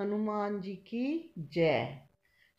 हनुमान जी की जय।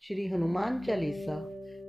श्री हनुमान चालीसा।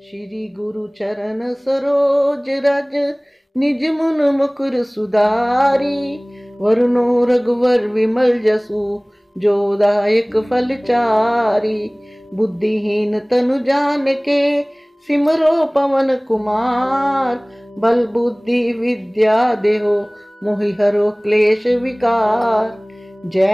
श्री गुरु चरण सरोज रज निज मुन मुकुर सुधारी। वरुणो रघुवर विमल जसु जोदायक फल चारी। बुद्धिहीन तनु जान के सिमरो पवन कुमार। बल बुद्धि विद्या देहो मोहि हरो क्लेश विकार। जय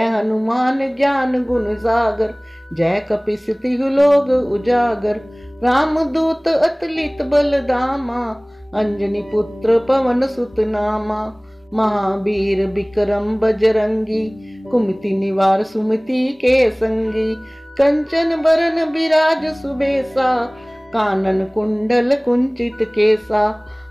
हनुमान ज्ञान गुण सागर, जय कपिस लोग उजागर। राम दूत अतलित बलदामा अंजनी पुत्र पवन सुत नामा। महावीर विक्रम बजरंगी, कुमति निवार सुमति के संगी कंचन बरन विराज सुबेसा, कानन कुंडल कुंचित केसा।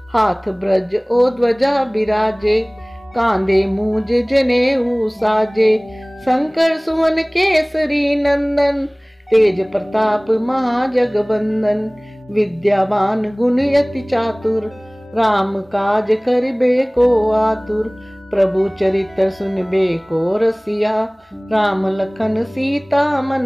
हाथ ब्रज ओ ध्वजा विराजे कांदे मूज जने साजे। शंकर सुवन केसरी, नंदन, तेज प्रताप, महाजगबंदन। विद्यावान गुण यति चातुर, राम काज करबे को आतुर। प्रभु चरित्र सुनबे को रसिया, राम लखन सीता मन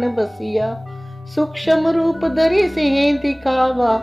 बसिया। सूक्ष्म रूप धरि सिंह दिखावा,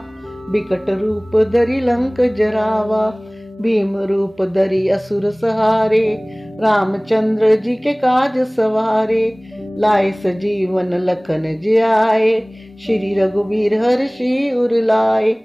बिकट रूप धरि लंक जरावा। भीम रूप धरी असुर सहारे रामचंद्र जी के काज सवारे, लाए सजीवन लखन जियाए श्री रघुवीर हर्षि उर लाए।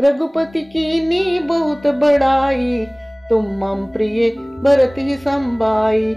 रघुपति की नी बहुत बड़ाई तुम मम प्रिय भरत ही संबाई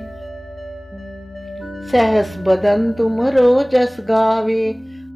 सहस बदन तुम रोजस गावे,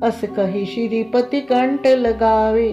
अस कही श्रीपति कंठ लगावे।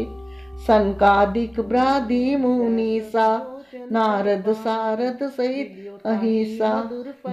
संकादिक ब्रादि मुनीसा नारद सारद सहित अहिसा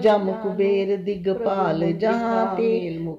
जम कुबेर दिगपाल जहाँ ते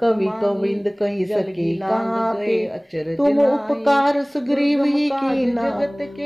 कवि कविंद कही सके कहाँ ते तुम उपकार सुग्रीव ही कीना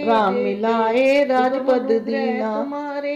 राम मिलाए राजपद दीना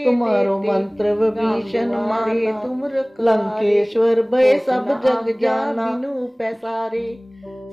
तुम्हारो मंत्र विभीषण मारे तुम लंकेश्वर भय सब जग जाना। पैसारे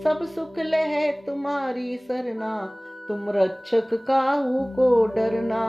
सब सुख लह तुम्हारी सरना। तुम रक्षक काहू को डरना।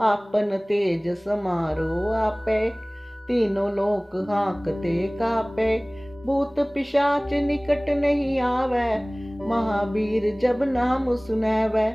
आपन तेज समारो आपे। तीनों लोक हाँकते कापे। भूत पिशाच निकट नहीं आवे। महावीर जब नाम सुनैवे।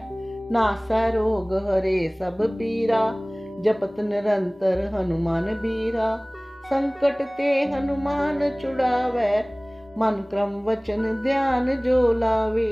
नासा रोग हरे सब पीरा। जपत निरंतर हनुमान बीरा। संकट ते हनुमान चुड़ावे मन क्रम वचन ध्यान जो लावे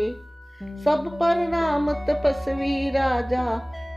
सब पर नाम तपस्वी राजा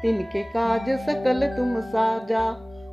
तिनके काज सकल तुम साजा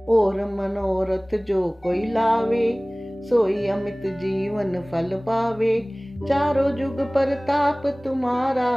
और मनोरथ जो कोई लावे सोई अमित जीवन फल पावे चारों जुग पर ताप तुम्हारा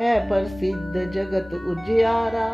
है प्रसिद्ध जगत उजियारा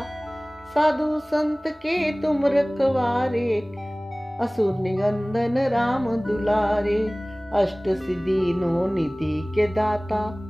साधु संत के तुम रखवारे असुर निगंदन राम दुलारे अष्ट सिद्धि नो निधि के दाता,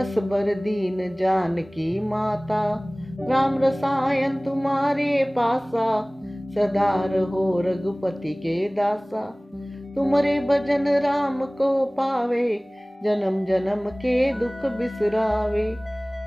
असबर दीन जान की माता। राम रसायन तुम्हारे पासा सदार हो रघुपति के दासा। तुम्हारे भजन राम को पावे, जन्म जन्म के दुख बिसरावे।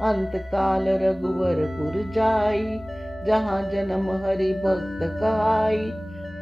अंत काल रघुवरपुर जाई, जहाँ जन्म हरि भक्त कहाई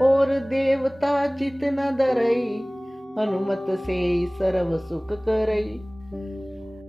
और देवता चित न दरई हनुमत से सर्व सुख करई।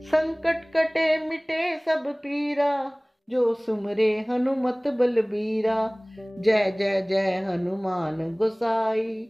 संकट कटे मिटे सब पीरा, जो सुमरे हनुमत बलबीरा। जय जय जय हनुमान गोसाई,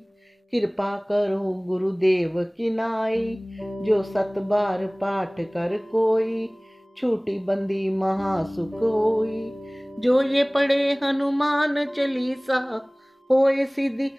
कृपा करो गुरुदेव की नाई। जो सत बार पाठ कर कोई, छूटी बंदी महासुख होई। जो ये पढ़े हनुमान चलीसा होए सिद्धि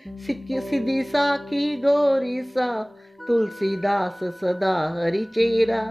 सिद्धि साखी गौरी सा। तुलसीदास सदा हरि चेरा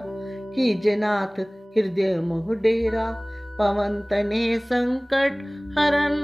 जनाथ हृदय मुह डेरा। पवन तने संकट हरन,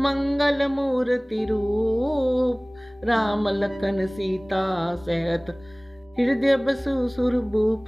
मंगल मूर्ति रूप। राम लखन सीता सहत, हृदय बसु सुरभूप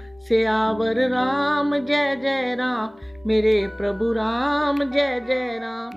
आवर राम, जय जय राम, मेरे प्रभु राम, जय जय राम।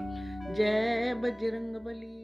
जय बजरंग बली